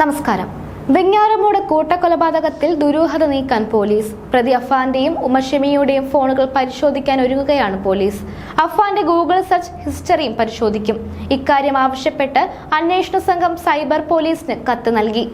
നമസ്കാരം. വെങ്ങാറമൂട് കൂട്ടക്കൊലപാതകത്തിൽ ദുരൂഹത നീക്കാൻ പോലീസ്. പ്രതി അഫാന്റെയും ഉമഷമിയുടെയും ഫോണുകൾ പരിശോധിക്കാൻ ഒരുങ്ങുകയാണ് പോലീസ്. അഫാന്റെ ഗൂഗിൾ സെർച്ച് ഹിസ്റ്ററിയും പരിശോധിക്കും. ഇക്കാര്യം ആവശ്യപ്പെട്ട് അന്വേഷണ സംഘം സൈബർ പോലീസിന് കത്ത് നൽകി.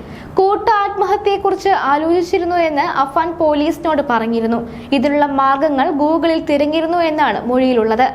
കൂട്ട ആത്മഹത്യയെക്കുറിച്ച് ആലോചിച്ചിരുന്നു എന്ന് അഫാൻ പോലീസിനോട് പറഞ്ഞിരുന്നു. ഇതിനുള്ള മാർഗങ്ങൾ ഗൂഗിളിൽ തിരഞ്ഞിരുന്നു എന്നാണ് മൊഴിയിലുള്ളത്.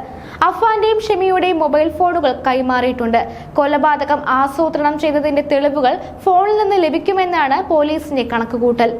അഫാന്റെയും ഷെമിയുടെയും മൊബൈൽ ഫോണുകൾ കൈമാറിയിട്ടുണ്ട്. കൊലപാതകം ആസൂത്രണം ചെയ്തതിന്റെ തെളിവുകൾ ഫോണിൽ നിന്ന് ലഭിക്കുമെന്നാണ് പോലീസിന്റെ കണക്കുകൂട്ടൽ.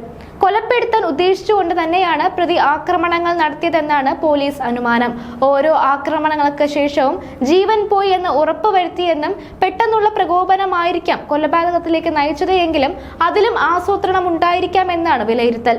കൊലപ്പെടുത്താൻ ഉദ്ദേശിച്ചുകൊണ്ട് തന്നെയാണ് പ്രതി ആക്രമണങ്ങൾ നടത്തിയതെന്നാണ് പോലീസ് അനുമാനം. ഓരോ ആക്രമണങ്ങൾക്ക് ശേഷവും ജീവൻ പോയി എന്ന് ഉറപ്പുവരുത്തിയെന്നും പെട്ടെന്നുള്ള പ്രകോപനമായിരിക്കാം കൊലപാതകത്തിലേക്ക് നയിച്ചത് എങ്കിലും അതിലും ആസൂത്രണം ഉണ്ടായിരിക്കാം എന്നാണ് വിലയിരുത്തൽ.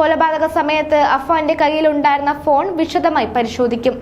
കൊലപാതക സമയത്ത് അഫ്വാന്റെ കയ്യിലുണ്ടായിരുന്ന ഫോൺ വിശദമായി പരിശോധിക്കും.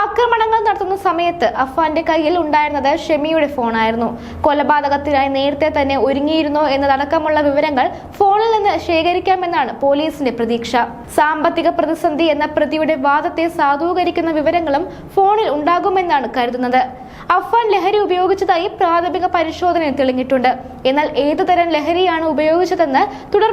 ആക്രമണങ്ങൾ നടത്തുന്ന സമയത്ത് അഫ്വാന്റെ കയ്യിൽ ഉണ്ടായിരുന്നത് ഷെമിയുടെ ഫോണായിരുന്നു. കൊലപാതകത്തിനായി നേരത്തെ തന്നെ ഒരുങ്ങിയിരുന്നോ എന്നതടക്കമുള്ള വിവരങ്ങൾ ഫോണിൽ നിന്ന് ശേഖരിക്കാമെന്നാണ് പോലീസിന്റെ പ്രതീക്ഷ. സാമ്പത്തിക പ്രതിസന്ധി എന്ന പ്രതിയുടെ വാദത്തെ സാധൂകരിക്കുന്ന വിവരങ്ങളും ഫോണിൽ ഉണ്ടാകുമെന്നാണ് കരുതുന്നത്. അഫാൻ ലഹരി ഉപയോഗിച്ചതായി പ്രാഥമിക പരിശോധനയിൽ തെളിഞ്ഞിട്ടുണ്ട്. എന്നാൽ ഏതുതരം ലഹരിയാണ് ഉപയോഗിച്ചതെന്ന് തുടർ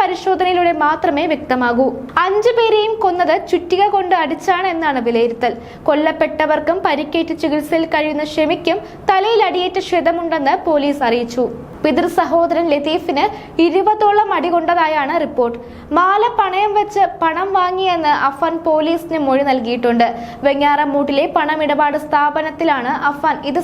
പരിശോധനയിലൂടെ മാത്രമേ വ്യക്തമാകൂ. അഞ്ചു പേരെയും കൊന്നത് ചുറ്റിക കൊണ്ട് അടിച്ചാണ് എന്നാണ് വിലയിരുത്തൽ. കൊല്ലപ്പെട്ടവർക്കും പരിക്കേറ്റ് ചികിത്സയിൽ കഴിയുന്ന ഷെമിക്കും തലയിൽ അടിയേറ്റ ക്ഷതമുണ്ടെന്ന് പോലീസ് അറിയിച്ചു. പിതൃ സഹോദരൻ ലത്തീഫിന് ഇരുപതോളം അടി കൊണ്ടതായാണ് റിപ്പോർട്ട്. മാല പണയം വെച്ച് പണം വാങ്ങിയെന്ന് അഫാൻ പോലീസിന് മൊഴി നൽകിയിട്ടുണ്ട്. വെങ്ങാറമൂട്ടിലെ പണമിടപാട് സ്ഥാപനത്തിലാണ് അഫാൻ ഇത്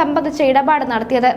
സംബന്ധിച്ച ഇടപാട് നടത്തിയത്.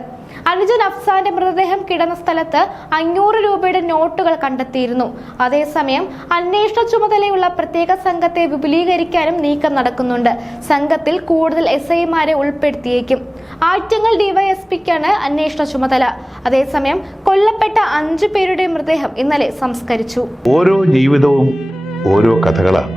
അനുജൻ അഫ്സാന്റെ മൃതദേഹം കിടന്ന സ്ഥലത്ത് അഞ്ഞൂറ് രൂപയുടെ നോട്ടുകൾ കണ്ടെത്തിയിരുന്നു. അതേസമയം അന്വേഷണ ചുമതലയുള്ള പ്രത്യേക സംഘത്തെ വിപുലീകരിക്കാനും നീക്കം നടക്കുന്നുണ്ട്. സംഘത്തിൽ കൂടുതൽ എസ് ഐമാരെ ഉൾപ്പെടുത്തിയേക്കും. ആറ്റിങ്ങൽ ഡിവൈഎസ്പിക്കാണ് അന്വേഷണ ചുമതല. അതേസമയം കൊല്ലപ്പെട്ട അഞ്ചു പേരുടെ മൃതദേഹം ഇന്നലെ സംസ്കരിച്ചു. ഓരോ ജീവിതവും ഓരോ കഥകളാണ്.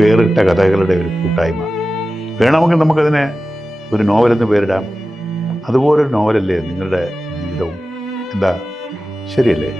വേറിട്ട കഥകളുടെ ഒരു കൂട്ടായ്മ. വേണമെങ്കിൽ നമുക്കതിനെ ഒരു നോവലെന്ന് പേരിടാം. അതുപോലൊരു നോവലല്ലേ നിങ്ങളുടെ ജീവിതവും? എന്താ? ശരിയല്ലേ?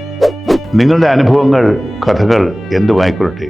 നിങ്ങളുടെ അനുഭവങ്ങൾ കഥകൾ എന്തുമായിക്കൊള്ളട്ടെ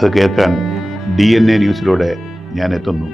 അത് കേൾക്കാൻ ഡി എൻ എ ന്യൂസിലൂടെ ഞാൻ എത്തുന്നു.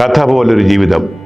കഥ പോലൊരു ജീവിതം.